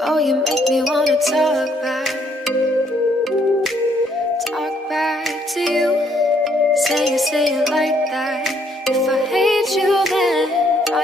Oh, you make me wanna talk back.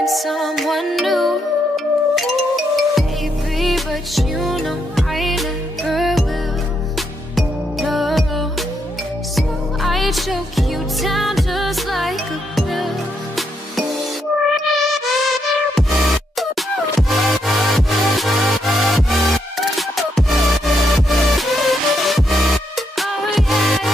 Find someone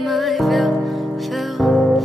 my fill, fill,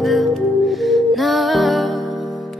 fill. No,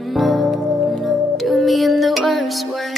no, no, do me in the worst way.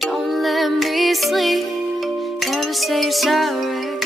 Don't let me sleep, never say sorry.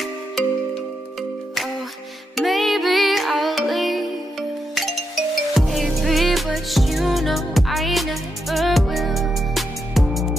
Oh, maybe I'll leave. Baby, but you know I never will.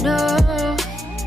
No,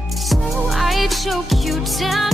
so I choke you down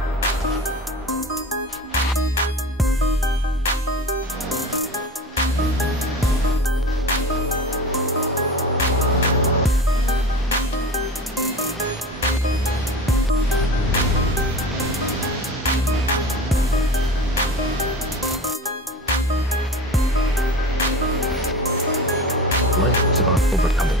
Life is about overcoming.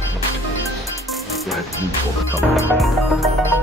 Let you overcome.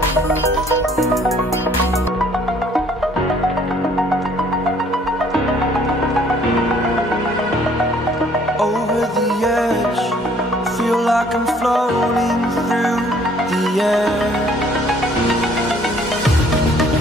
like I'm floating through the air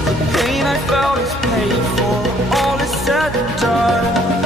The pain I felt is paid for, all is said and done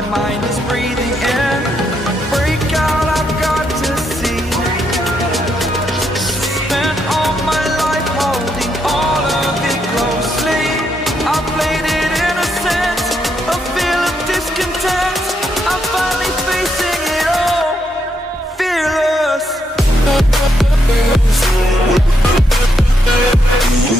my mind is